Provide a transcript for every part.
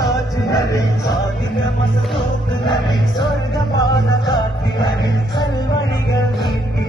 ராஜ் நரே சாதிக மசலோக்கு நரே சொர்க்கமான காட்டி நரே கல்வழிகள் நீட்டி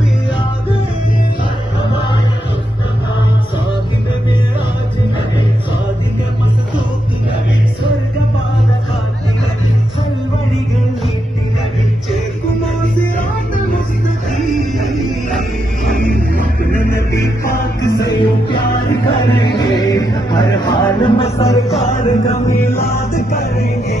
करेंगे, हर हाल में सरकार का मिलाद करेंगे।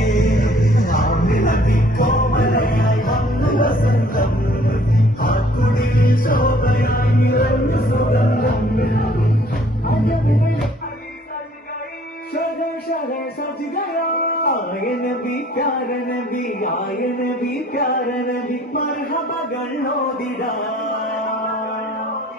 सज गया। आय नबी, प्यार नबी आय नबी, प्यार नबी, मरहबा गणो दिदा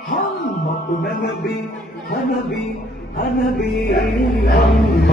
हम अपना नबी, हनबी नबी हम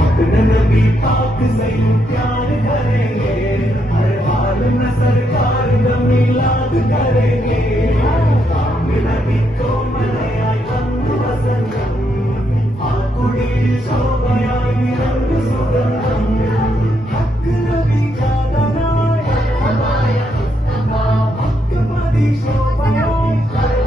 से प्यार करेंगे। हर बार न सरकार करेंगे।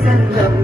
send them.